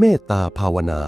เมตตาภาวนา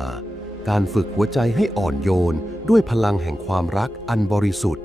การฝึกหัวใจให้อ่อนโยนด้วยพลังแห่งความรักอันบริสุทธิ์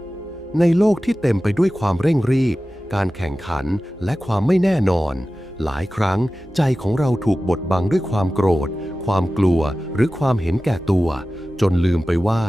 ในโลกที่เต็มไปด้วยความเร่งรีบ การแข่งขันและความไม่แน่นอน หลายครั้งใจของเราถูกบดบังด้วยความโกรธ ความกลัวหรือความเห็นแก่ตัว จนลืมไปว่า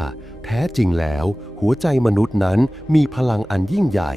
แท้จริงแล้ว หัวใจมนุษย์นั้นมีพลังอันยิ่งใหญ่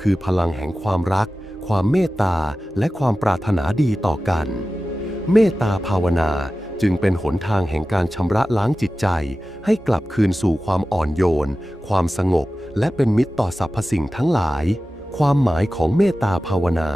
คือพลังแห่งความรัก ความเมตตาและความปรารถนาดีต่อกัน เมตตาภาวนาจึงเป็นหนทางแห่งการชำระล้างจิตใจ ให้กลับคืนสู่ความอ่อนโยน ความสงบ และเป็นมิตรต่อสรรพสิ่งทั้งหลาย ความหมายของเมตตาภาวนา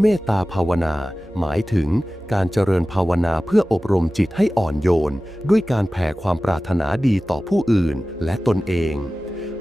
เมตตาภาวนา หมายถึงการเจริญภาวนาเพื่ออบรมจิตให้อ่อนโยน ด้วยการแผ่ความปรารถนาดีต่อผู้อื่นและตนเอง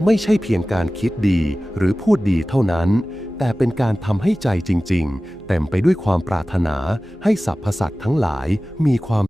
ไม่ใช่เพียงการคิดดีหรือพูดดีเท่านั้น แต่เป็นการทำให้ใจจริง ๆ เต็มไปด้วยความปรารถนาให้สรรพสัตว์ทั้งหลายมีความ